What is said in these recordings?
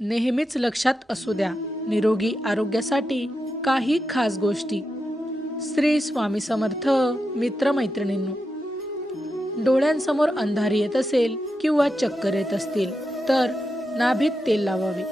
नेहमीच लक्षात असू द्या निरोगी आरोग्यासाठी काही खास गोष्टी. श्री स्वामी समर्थ मित्रमैत्रिणींनो डोळ्यांसमोर अंधारी येत असेल किंवा चक्कर येत असतील तर नाभीत तेल लावावे.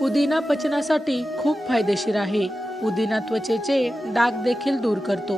पुदिना पचनासाठी खूप फायदेशीर आहे. पुदिना त्वचेचे डाग देखील दूर करतो.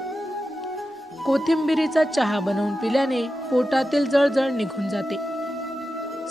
कोथिंबिरीचा चहा बनवून पिल्याने पोटातील जळजळ निघून जाते.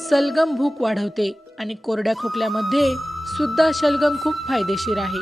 सलगम भूक वाढवते. आणि कोरड्या खोकल्यामध्ये सुद्धा शलगम खूप फायदेशीर आहे.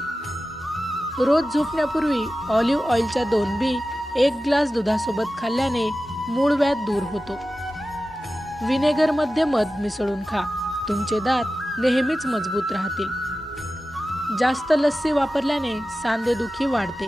रोज झोपण्यापूर्वी ऑलिव्ह ऑइलच्या दोन बी एक ग्लास दुधासोबत खाल्ल्याने मूळ व्याध दूर होतो. विनेगरमध्ये मध मिसळून खा. तुमचे दात नेहमीच मजबूत राहतील. जास्त लस्सी वापरल्याने सांधेदुखी वाढते.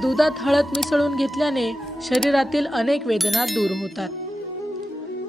दुधात हळद मिसळून घेतल्याने शरीरातील अनेक वेदना दूर होतात.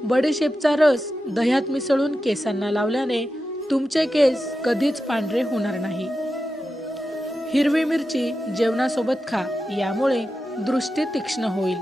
बडीशेपचा रस दह्यात मिसळून केसांना लावल्याने तुमचे केस कधीच पांढरे होणार नाही. हिरवी मिरची जेवणासोबत खा यामुळे दृष्टी तीक्ष्ण होईल.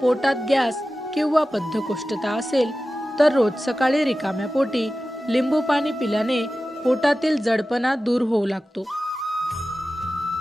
पोटात गॅस किंवा बद्धकोष्ठता असेल तर रोज सकाळी रिकाम्या पोटी लिंबू पाणी पिल्याने पोटातील जडपणा दूर होऊ लागतो.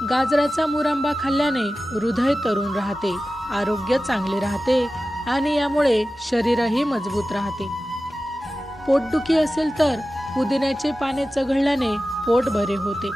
गाजराचा मुरांबा खाल्ल्याने हृदय तरुण राहते आरोग्य चांगले राहते आणि यामुळे शरीरही मजबूत राहते. पोटदुखी असेल तर पुदिन्याचे पाने चघळल्याने पोट बरे होते.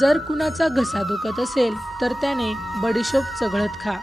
जर कुणाचा घसा दुखत असेल तर त्याने बडीशोप चघळत खा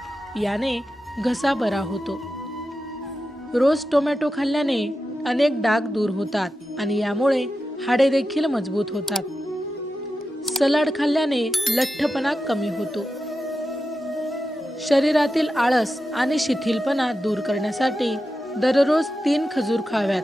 याने घसा बरा होतो. रोज टोमॅटो खाल्ल्याने अनेक डाग दूर होतात आणि यामुळे हाडे देखील मजबूत होतात. सलाड खाल्ल्याने लठ्ठपणा कमी होतो. शरीरातील आळस आणि शिथिलपणा दूर करण्यासाठी दररोज तीन खजूर खाव्यात.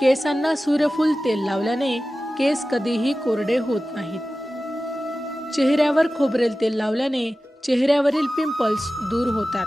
केसांना सूर्यफूल तेल लावल्याने केस कधीही कोरडे होत नाहीत. चेहऱ्यावर खोबरेल तेल लावल्याने चेहऱ्यावरील पिंपल्स दूर होतात.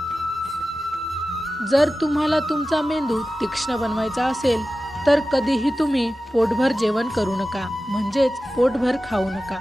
जर तुम्हाला तुमचा मेंदू तीक्ष्ण बनवायचा असेल तर कधीही तुम्ही पोटभर जेवण करू नका म्हणजेच पोटभर खाऊ नका.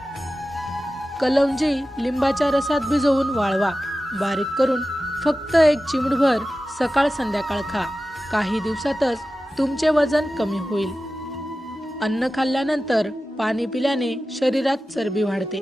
कलौंजी लिंबाच्या रसात भिजवून वाळवा. बारीक करून फक्त एक चिमडभर सकाळ संध्याकाळ खा. काही दिवसातच तुमचे वजन कमी होईल. अन्न खाल्ल्यानंतर पाणी पिल्याने शरीरात चरबी वाढते.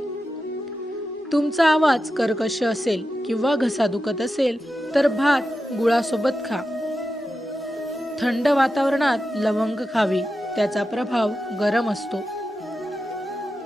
तुमचा आवाज कर्कश असेल किंवा घसा दुखत असेल तर भात गुळासोबत खा. थंड वातावरणात लवंग खावी. त्याचा प्रभाव गरम असतो.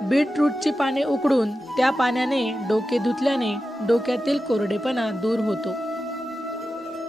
बीटरूटची पाने उकडून त्या पाण्याने डोके धुतल्याने डोक्यातील कोरडेपणा दूर होतो.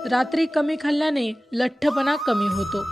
रात्री कमी खाल्ल्याने लठ्ठपणा कमी होतो.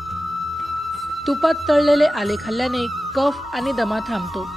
तुपात तळलेले आले खाल्ल्याने कफ आणि दमा थांबतो.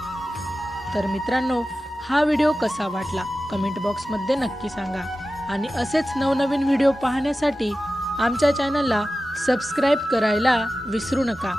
तर मित्रांनो हा व्हिडिओ कसा वाटला? कमेंट बॉक्समध्ये नक्की सांगा. आणि असेच नवनवीन व्हिडिओ पाहण्यासाठी आमच्या चॅनलला सबस्क्राईब करायला विसरू नका.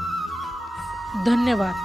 धन्यवाद.